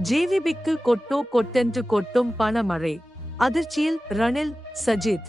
ஜேவிபிக்கு கொட்டோ கொட்டென்று கொட்டும் பணமழை அதிர்ச்சியில் ரணில் சஜித்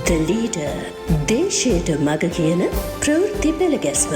The leader දේශයට මග කියන ප්‍රවෘත්ති පෙළගැස්ම.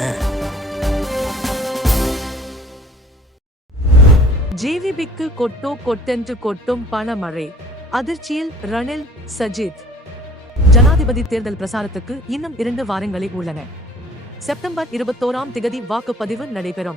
ஜேவிபிக்கு கொட்டோ கொட்டென்று கொட்டும் பணமழை அதிர்ச்சியில் ரணில் சஜித் ஜனாதிபதி தேர்தல் பிரசாரத்துக்கு இன்னும் இரண்டு வாரங்களே உள்ளன. செப்டம்பர் இருபத்தோராம் திகதி வாக்குப்பதிவு நடைபெறும்.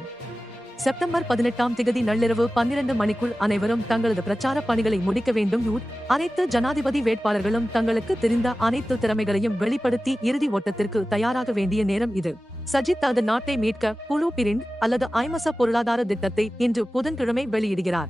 செப்டம்பர் பதினெட்டாம் திகதி நள்ளிரவு பன்னிரண்டு மணிக்குள் அனைவரும் தங்களது பிரச்சார பணிகளை முடிக்க வேண்டும். அனைத்து ஜனாதிபதி வேட்பாளர்களும் தங்களுக்கு தெரிந்த அனைத்து திறமைகளையும் வெளிப்படுத்தி இறுதி ஓட்டத்திற்கு தயாராக வேண்டிய நேரம் இது. சஜித் தனது நாட்டை மீட்க குழு பிரிண்ட் அல்லது ஐமச பொருளாதார திட்டத்தை இன்று புதன்கிழமை வெளியிடுகிறார்.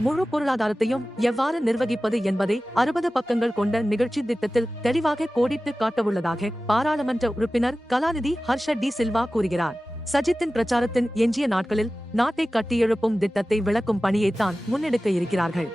முழு பொருளாதாரத்தையும் எவ்வாறு நிர்வகிப்பது என்பதை அறுபது பக்கங்கள் கொண்ட நிகழ்ச்சி திட்டத்தில் தெளிவாக கோடிட்டு காட்டவுள்ளதாக பாராளுமன்ற உறுப்பினர் கலாநிதி ஹர்ஷ டி சில்வா கூறுகிறார். சஜித்தின் பிரச்சாரத்தின் எஞ்சிய நாட்களில் நாட்டை கட்டியெழுப்பும் திட்டத்தை விளக்கும் பணியைத்தான் முன்னெடுக்க இருக்கிறார்கள்.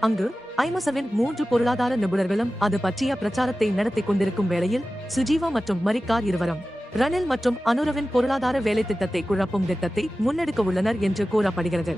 அங்கு ஐமசவின் மூன்று பொருளாதார நிபுணர்களும் அது பற்றிய பிரச்சாரத்தை நடத்திக் கொண்டிருக்கும் வேளையில் சுஜீவா மற்றும் மரிக்கார் இருவரும் ரணில் மற்றும் அனுரவின் பொருளாதார வேலை திட்டத்தை குழப்பும் திட்டத்தை முன்னெடுக்க உள்ளனர் என்று கூறப்படுகிறது.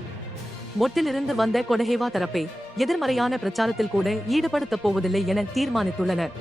மொட்டிலிருந்து வந்த கொடஹேவா தரப்பை எதிர்மறையான பிரச்சாரத்தில் கூட ஈடுபடுத்தப் போவதில்லை என தீர்மானித்துள்ளனர்.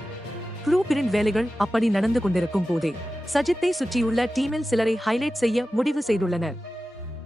க்ளூ பிரிண்ட் வேலைகள் அப்படி நடந்து கொண்டிருக்கும் போதே சஜித்தை சுற்றியுள்ள டீமில் சிலரை ஹைலைட் செய்ய முடிவு செய்துள்ளனர்.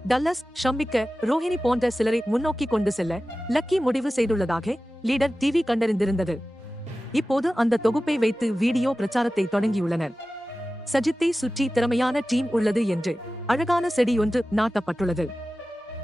டல்லஸ் ஷம்பிக்க ரோஹிணி போன்ற சிலரை முன்னோக்கி கொண்டு செல்ல லக்கி முடிவு செய்துள்ளதாக லீடர் டிவி கண்டறிந்திருந்தது. இப்போது அந்த தொகுப்பை வைத்து வீடியோ பிரச்சாரத்தை தொடங்கியுள்ளனர். சஜித்தை சுற்றி திறமையான டீம் உள்ளது என்று அழகான செடி ஒன்று நாட்டப்பட்டுள்ளது.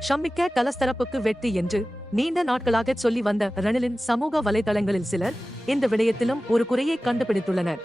ஷம்பிக்க கலஸ்தரப்புக்கு வெட்டி வெற்றி என்று நீண்ட நாட்களாக சொல்லி வந்த ரணிலின் சமூக வலைதளங்களில் சிலர் இந்த விடயத்திலும் ஒரு குறையை கண்டுபிடித்துள்ளனர்.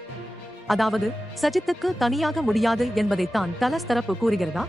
அதாவது சஜித்துக்கு தனியாக முடியாது என்பதைத்தான் தலஸ் தரப்பு கூறுகிறதா?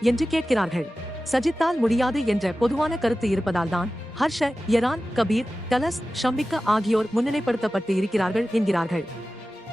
என்று கேட்கிறார்கள். சஜித்தால் முடியாது என்ற பொதுவான கருத்து இருப்பதால்தான் ஹர்ஷ யரான் கபீர் டலஸ் ஷம்பிக்க ஆகியோர் முன்னிலைப்படுத்தப்பட்டு இருக்கிறார்கள் என்கிறார்கள்.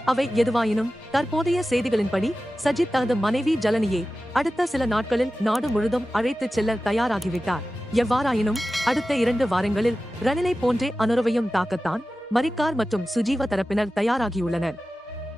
அவை எதுவாயினும் தற்போதைய செய்திகளின்படி சஜித் தனது மனைவி ஜலனியை அடுத்த சில நாட்களில் நாடு முழுதும் அழைத்துச் செல்ல தயாராகிவிட்டார். எவ்வாறாயினும் அடுத்த இரண்டு வாரங்களில் ரணிலை போன்றே அனுரவையும் தாக்கத்தான் மரிக்கார் மற்றும் சுஜீவ தரப்பினர் தயாராகியுள்ளனர்.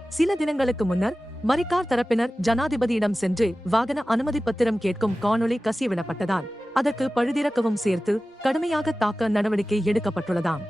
சில தினங்களுக்கு முன்னர் மரிக்கார் தரப்பினர் ஜனாதிபதியிடம் சென்று வாகன அனுமதி பத்திரம் கேட்கும் காணொளி கசிவிடப்பட்டதால் அதற்கு பழுதிறக்கவும் சேர்த்து கடுமையாக தாக்க நடவடிக்கை எடுக்கப்பட்டுள்ளதாம்.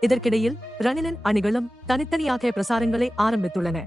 இதற்கிடையில் ரணிலின் அணிகளும் தனித்தனியாக பிரசாரங்களை ஆரம்பித்துள்ளன.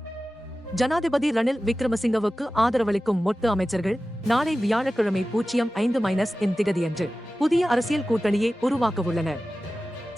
ஜனாதிபதி ரணில் விக்ரமசிங்கவுக்கு ஆதரவளிக்கும் மொட்டு அமைச்சர்கள் நாளை வியாழக்கிழமை பூஜ்ஜியம் ஐந்து மைனஸ் என் திகதியன்று புதிய அரசியல் கூட்டணியை உருவாக்க உள்ளனர்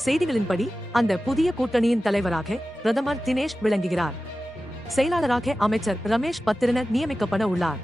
செய்திகளின்படி அந்த புதிய கூட்டணியின் தலைவராக பிரதமர் தினேஷ் விளங்குகிறார். செயலாளராக அமைச்சர் ரமேஷ் பத்திரன நியமிக்கப்பட உள்ளார்.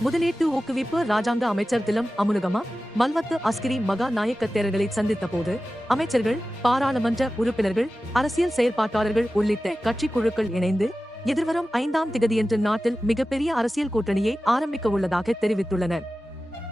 முதலீட்டு ஊக்குவிப்பு ராஜாங்க அமைச்சர் திலம் அமுனுகமா மல்வத்து அஸ்கிரி மகா நாயக்க தேரர்களை சந்தித்த போது அமைச்சர்கள் பாராளுமன்ற உறுப்பினர்கள் அரசியல் செயற்பாட்டாளர்கள் உள்ளிட்ட கட்சி குழுக்கள் இணைந்து எதிர்வரும் ஐந்தாம் திகதியன்று நாட்டில் மிகப்பெரிய அரசியல் கூட்டணியை ஆரம்பிக்க உள்ளதாக தெரிவித்துள்ளனர்.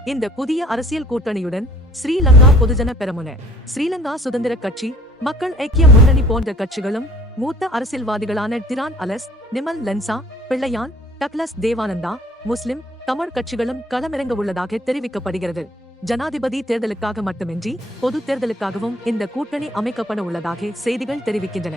இந்த புதிய அரசியல் கூட்டணியுடன் ஸ்ரீலங்கா பொதுஜன பெரமுன ஸ்ரீலங்கா சுதந்திர கட்சி மக்கள் ஐக்கிய முன்னணி போன்ற கட்சிகளும் மூத்த அரசியல்வாதிகளான திரான் அலஸ் நிமல் லென்சா பிள்ளையான் டக்லஸ் தேவானந்தா முஸ்லிம் தமிழ் கட்சிகளும் களமிறங்க உள்ளதாக தெரிவிக்கப்படுகிறது. ஜனாதிபதி தேர்தலுக்காக மட்டுமின்றி பொது தேர்தலுக்காகவும் இந்த கூட்டணி அமைக்கப்பட உள்ளதாக செய்திகள் தெரிவிக்கின்றன.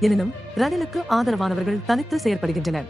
எனினும் ரணிலுக்கு ஆதரவானவர்கள் தனித்து செயற்படுகின்றனர்.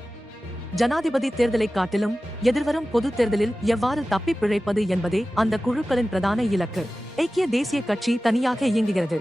ஜனாதிபதி தேர்தலை காட்டிலும் எதிர்வரும் பொது தேர்தலில் எவ்வாறு தப்பி பிழைப்பது என்பதே அந்த குழுக்களின் பிரதான இலக்கு. ஐக்கிய தேசிய கட்சி தனியாக இயங்குகிறது.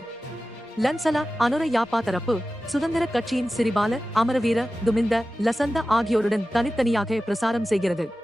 லன்சலா அனுர யாப்பா தரப்பு சுதந்திர கட்சியின் சிறிபால அமரவீர துமிந்த லசந்த ஆகியோருடன் தனித்தனியாக பிரசாரம் செய்கிறது.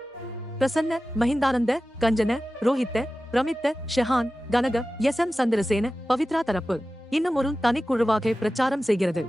பிரசன்ன மஹிந்தானந்த கஞ்சன ரோஹித்த பிரமித்த ஷெஹான் கனக எஸ் எம் சந்திரசேன பவித்ரா தரப்பு. இன்னும் ஒரு தனிக்குழுவாக பிரச்சாரம் செய்கிறது.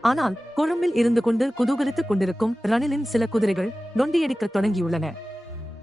ஆனால் கொழும்பில் இருந்து கொண்டு குதூகலித்துக் கொண்டிருக்கும் ரணிலின் சில குதிரைகள் நொண்டியடிக்கத் தொடங்கியுள்ளன.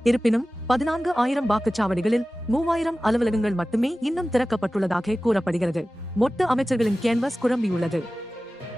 இருப்பினும் பதினான்கு ஆயிரம் வாக்குச்சாவடிகளில் மூவாயிரம் அலுவலகங்கள் மட்டுமே இன்னும் திறக்கப்பட்டுள்ளதாக கூறப்படுகிறது. மொத்த அமைச்சர்களின் கேன்வாஸ் குழம்பியுள்ளது.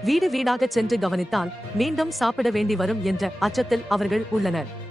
வீடு வீடாக சென்று கவனித்தால் மீண்டும் சாப்பிட வேண்டி வரும் என்ற அச்சத்தில் அவர்கள் உள்ளனர்.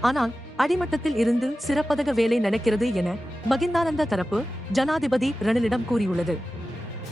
ஆனால் அடிமட்டத்தில் இருந்து சிறப்பதக வேலை நடக்கிறது என மகிந்தானந்த தரப்பு ஜனாதிபதி ரணிலிடம் கூறியுள்ளது.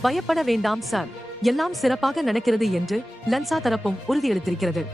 பயப்பட வேண்டாம் சார். எல்லாம் சிறப்பாக நடக்கிறது என்று லன்சா தரப்பும் உறுதியளித்திருக்கிறது.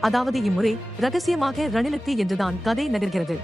அதாவது இம்முறை ரகசியமாக ரணிலுக்கு என்றுதான் கதை நகர்கிறது.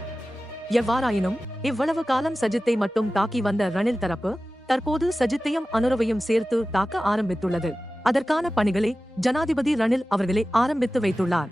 எவ்வாறாயினும் இவ்வளவு காலம் சஜித்தை மட்டும் தாக்கி வந்த ரணில் தரப்பு தற்போது சஜித்தையும் அனுரவையும் சேர்த்து தாக்க ஆரம்பித்துள்ளது. அதற்கான பணிகளை ஜனாதிபதி ரணில் அவர்களே ஆரம்பித்து வைத்துள்ளார்.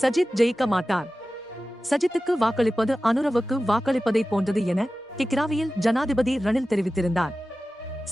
சஜித் ஜெயிக்க மாட்டார். சஜித்துக்கு வாக்களிப்பது அனுரவுக்கு வாக்களிப்பதை போன்றது என கிக்ராவியில் ஜனாதிபதி ரணில் தெரிவித்திருந்தார்.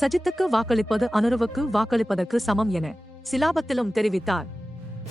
சஜித்துக்கு வாக்களிப்பது அனுரவுக்கு வாக்களிப்பதற்கு சமம் என சிலாபத்திலும் தெரிவித்தார்.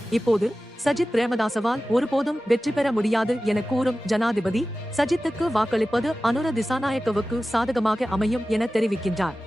இப்போது சஜித் பிரேமதாசவால் ஒருபோதும் வெற்றி பெற முடியாது என கூறும் ஜனாதிபதி சஜித்துக்கு வாக்களிப்பது அனுர திசாநாயக்கவுக்கு சாதகமாக அமையும் என தெரிவிக்கின்றார்.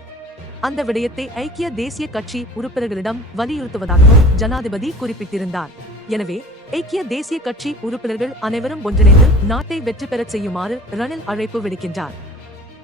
அந்த விடயத்தை ஐக்கிய தேசிய கட்சி உறுப்பினர்களிடம் வலியுறுத்துவதாகவும் ஜனாதிபதி குறிப்பிட்டிருந்தார். எனவே ஐக்கிய தேசிய கட்சி உறுப்பினர்கள் அனைவரும் ஒன்றிணைந்து நாட்டை வெற்றி பெறச் செய்யுமாறு ரணில் அழைப்பு விடுக்கின்றார்.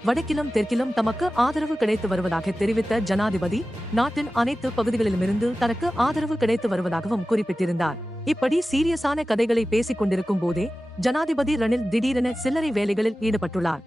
வடக்கிலும் தெற்கிலும் தமக்கு ஆதரவு கிடைத்து வருவதாக தெரிவித்த ஜனாதிபதி நாட்டின் அனைத்து பகுதிகளிலுமிருந்து தனக்கு ஆதரவு கிடைத்து வருவதாகவும் குறிப்பிட்டிருந்தார். இப்படி சீரியஸான கதைகளை பேசிக் கொண்டிருக்கும் போதே ஜனாதிபதி ரணில் திடீரென சில்லறை வேலைகளில் ஈடுபட்டுள்ளார்.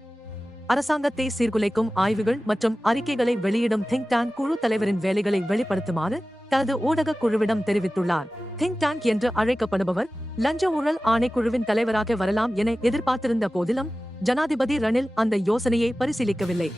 அரசாங்கத்தை சீர்குலைக்கும் ஆய்வுகள் மற்றும் அறிக்கைகளை வெளியிடும் திங்க் டேங்க் குழு தலைவரின் வேலைகளை வெளிப்படுத்துமாறு தனது ஊடக குழுவிடம் தெரிவித்துள்ளார். திங்க் டேங்க் என்று அழைக்கப்படுபவர் லஞ்ச ஊழல் ஆணைக்குழுவின் தலைவராக வரலாம் என எதிர்பார்த்திருந்த போதிலும் ஜனாதிபதி ரணில் அந்த யோசனையை பரிசீலிக்கவில்லை.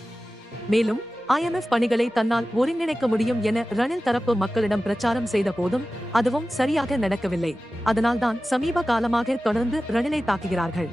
மேலும் ஐஎம்எஃப் பணிகளை தன்னால் ஒருங்கிணைக்க முடியும் என ரணில் தரப்பு மக்களிடம் பிரச்சாரம் செய்த போதும் அதுவும் சரியாக நடக்கவில்லை. அதனால்தான் சமீப காலமாக தொடர்ந்து ரணிலை தாக்குகிறார்கள்.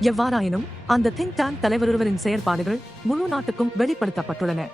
எவ்வாறாயினும் அந்த திங்க் டேங்க் தலைவரொருவரின் செயற்பாடுகள் முழு நாட்டுக்கும் வெளிப்படுத்தப்பட்டுள்ளன.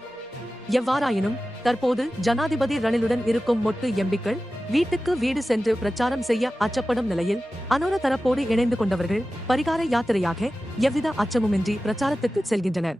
எவ்வாறாயினும் தற்போது ஜனாதிபதி ரணிலுடன் இருக்கும் மொட்டு எம்பிக்கள் வீட்டுக்கு வீடு சென்று பிரச்சாரம் செய்ய அச்சப்படும் நிலையில் அனுர தரப்போடு இணைந்து கொண்டவர்கள் பரிகார யாத்திரையாக எவ்வித அச்சமுமின்றி பிரச்சாரத்துக்கு செல்கின்றனர்.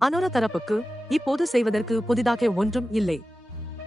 அனுர தரப்புக்கு இப்போது செய்வதற்கு புதிதாக ஒன்றும் இல்லை.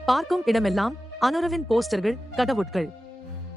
பார்க்கும் இடமெல்லாம் அனுரவின் போஸ்டர்கள் கடவுட்கள்.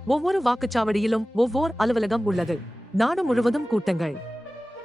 ஒவ்வொரு வாக்குச்சாவடியிலும் ஒவ்வொரு அலுவலகம் உள்ளது. நாடு முழுவதும் கூட்டங்கள்.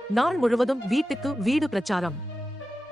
நாள் முழுவதும் வீட்டுக்கு வீடு பிரச்சாரம்.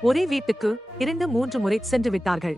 ஒரே வீட்டுக்கு இரண்டு மூன்று முறை சென்று விட்டார்கள்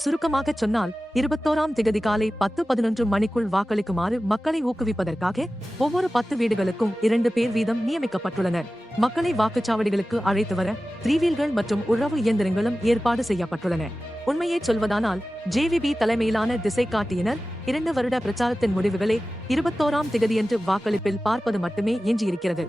சுருக்கமாக சொன்னால் இருபத்தோராம் திகதி காலை பத்து பதினொன்று மணிக்குள் வாக்களிக்குமாறு மக்களை ஊக்குவிப்பதற்காக ஒவ்வொரு பத்து வீடுகளுக்கும் இரண்டு பேர் வீதம் நியமிக்கப்பட்டுள்ளனர். மக்களை வாக்குச்சாவடிகளுக்கு அழைத்து வர த்ரீவீல்கள் மற்றும் உழவு இயந்திரங்களும் ஏற்பாடு செய்யப்பட்டுள்ளன. உண்மையை சொல்வதானால் ஜேவிபி தலைமையிலான திசை காட்டியினர் இரண்டு வருட பிரச்சாரத்தின் முடிவுகளை இருபத்தோராம் திகதியன்று வாக்களிப்பில் பார்ப்பது மட்டுமே எஞ்சியிருக்கிறது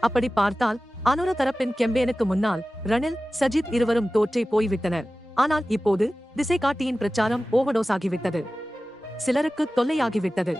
அப்படி பார்த்தால் அனுர தரப்பின் கெம்பேனுக்கு முன்னால் ரணில் சஜித் இருவரும் தோற்றே போய்விட்டனர். ஆனால் இப்போது திசை காட்டியின் பிரச்சாரம் ஓவர்டோஸ் ஆகிவிட்டது சிலருக்கு தொல்லையாகிவிட்டது.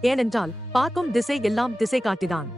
ஏனென்றால் பார்க்கும் திசை எல்லாம் திசை காட்டிதான்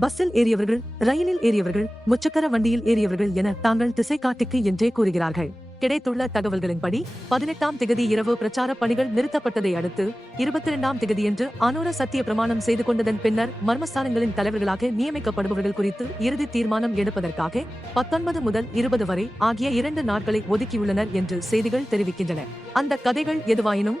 பஸ்ஸில் ஏறியவர்கள் ரயிலில் ஏறியவர்கள் முச்சக்கர வண்டியில் ஏறியவர்கள் என தாங்கள் திசை காட்டிக்கு என்றே கூறுகிறார்கள். கிடைத்துள்ள தகவல்களின்படி பதினெட்டாம் திகதி இரவு பிரச்சார பணிகள் நிறுத்தப்பட்டதை அடுத்து இருபத்தி இரண்டாம் திகதியன்று அனுர சத்திய பிரமாணம் செய்து கொண்டதன் பின்னர் மர்மஸ்தானங்களின் தலைவர்களாக நியமிக்கப்படுபவர்கள் குறித்து இறுதி தீர்மானம் எடுப்பதற்காக பத்தொன்பது முதல் இருபது வரை ஆகிய இரண்டு நாட்களை ஒதுக்கியுள்ளனர் என்று செய்திகள் தெரிவிக்கின்றன. அந்த கதைகள் எதுவாயினும்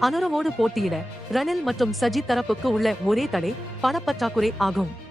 அனுரவோடு போட்டியிட ரணில் மற்றும் சஜித் தரப்புக்கு உள்ள ஒரே தடை பணப்பற்றாக்குறை ஆகும்.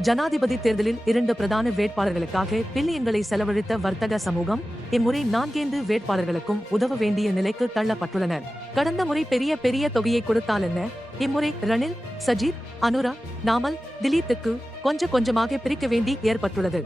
ஜனாதிபதி தேர்தலில் இரண்டு பிரதான வேட்பாளர்களுக்காக பில்லியன்களை செலவழித்த வர்த்தக சமூகம் இம்முறை நான்கேந்து வேட்பாளர்களுக்கும் உதவ வேண்டிய நிலைக்கு தள்ளப்பட்டுள்ளனர். கடந்த முறை பெரிய பெரிய தொகையை கொடுத்தால் என்ன இம்முறை ரணில் சஜித் அனுரா நாமல் திலீப்புக்கு கொஞ்சம் கொஞ்சமாக பிரிக்க வேண்டி ஏற்பட்டுள்ளது.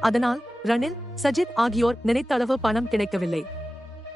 அதனால் ரணில் சஜித் ஆகியோர் நினைத்த அளவு பணம் கிடைக்கவில்லை.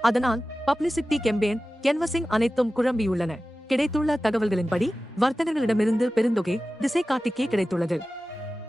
அதனால் பப்ளிசிட்டி கெம்பேன் கென்வசிங் அனைத்தும் குழம்பியுள்ளன. கிடைத்துள்ள தகவல்களின்படி வர்த்தகர்களிடமிருந்து பெருந்தொகை திசை காட்டிக்கே கிடைத்துள்ளது.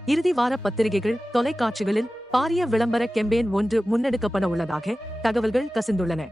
இறுதி வார பத்திரிகைகள் தொலைக்காட்சிகளில் பாரிய விளம்பர கெம்பேன் ஒன்று முன்னெடுக்கப்பட உள்ளதாக தகவல்கள் கசிந்துள்ளன.